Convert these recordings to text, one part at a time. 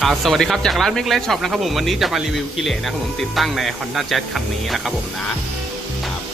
ครับ สวัสดีครับ จากร้านเมกเลสช็อปนะครับผม วันนี้จะมารีวิวกิเลสนะครับผมติดตั้งใน Honda Jazz คันนี้นะครับผมนะ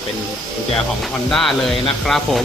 เป็นกุญแจของ Honda เลยนะครับผม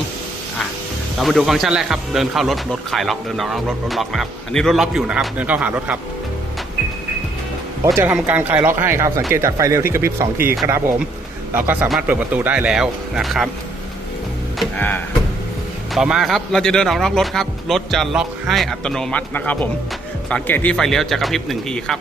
อะเรามาดูฟังก์ชันแรกครับ เดินเข้ารถ รถขายล็อก เดินออกรถรถล็อกนะครับ อันนี้รถล็อกอยู่นะครับ เดินเข้าหารถครับรถจะทำการคลายล็อกให้ครับ สังเกตจากไฟเร็วที่กระพริบ2ทีครับผม เราก็สามารถเปิดประตูได้แล้วนะครับอ่าต่อมาครับ เราจะเดินออกนอกรถครับ รถจะล็อกให้อัตโนมัตินะครับผม สังเกตที่ไฟเลี้ยวจะกระพริบหนึ่งทีครับ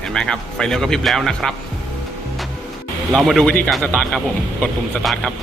เห็นไหมครับ ไฟเลี้ยวกระพริบแล้วนะครับ เรามาดูวิธีการสตาร์ทครับผม กดปุ่มสตาร์ทครับ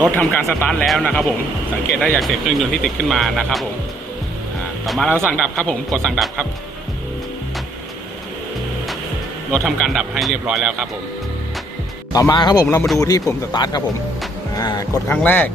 รถทำการสตาร์ทแล้วนะครับผม สังเกตได้จากเสียงเครื่องยนต์ที่ติดขึ้นมานะครับผมต่อมาเราสั่งดับครับผมกดสั่งดับครับรถทำการดับให้เรียบร้อยแล้วครับผม ต่อมาครับผมเรามาดูที่ปุ่มสตาร์ทครับผมอ่ากดครั้งแรก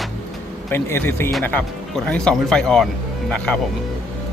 เป็น ACC นะครับ กดครั้งที่สองเป็นไฟออนนะครับผม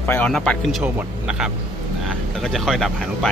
ไฟออนหน้าปัดขึ้นโชว์หมดนะครับนะแล้วก็จะค่อยดับหายลงไป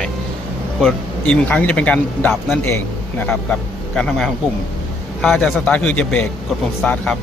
กดอีกหนึ่งครั้งจะเป็นการดับนั่นเองนะครับดับการทำงานของปุ่ม ถ้าจะสตาร์ทคือจะเบรกกดปุ่มสตาร์ทครับ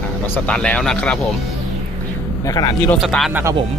อ่ารถสตาร์ทแล้วนะครับผม ในขณะที่รถสตาร์ทนะครับผม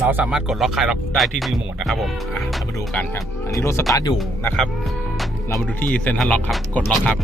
เราสามารถกดล็อกคลายล็อกได้ที่รีโมทนะครับผมเรามาดูกันครับ อันนี้รถสตาร์ทอยู่นะครับ เรามาดูที่เซ็นทรัลล็อกครับ กดล็อกครับ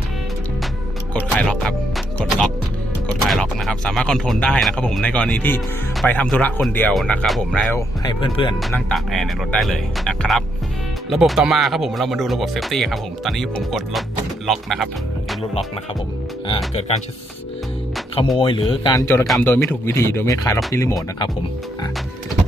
กดคลายล็อกครับ กดล็อกกดคลายล็อกนะครับ สามารถคอนโทรลได้นะครับผมในกรณีที่ไปทำธุระคนเดียวนะครับผมแล้วให้เพื่อนๆนั่งตากแอร์ในรถได้เลยนะครับ ระบบต่อมาครับผมเรามาดูระบบเซฟตี้ครับผมตอนนี้ผมกดรถล็อกนะครับนี่รถล็อกนะครับผมอ่าเกิดการขโมยหรือการโจรกรรมโดยไม่ถูกวิธีโดยไม่คลายล็อกที่รีโมทนะครับผมอ่า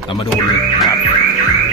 เรามาดูนะครับ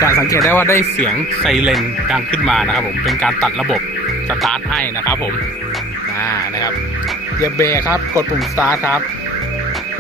จะสังเกตได้ว่าได้เสียงไซเรนดังขึ้นมานะครับ ผมเป็นการตัดระบบสตาร์ทให้นะครับ ผมอ่านะครับเหยียบเบรกครับ กดปุ่มสตาร์ทครับ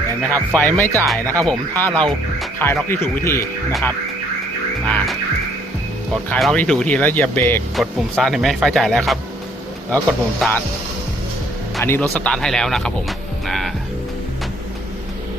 เห็นไหมครับ ไฟไม่จ่ายนะครับ ผมถ้าเราคลายล็อกที่ถูกวิธีนะครับอ่ากดคลายล็อกที่ถูกวิธีแล้วเหยียบเบรกกดปุ่มสตาร์ทเห็นไหมไฟจ่ายแล้วครับ แล้วกดปุ่มสตาร์ทอันนี้รถสตาร์ทให้แล้วนะครับ ผมอ่า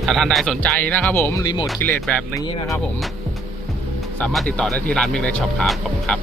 ถ้าท่านใดสนใจนะครับผมรีโมทคิเลตแบบนี้นะครับผมสามารถติดต่อได้ที่ร้านมิกเล็กช็อปครับขอบคุณครับ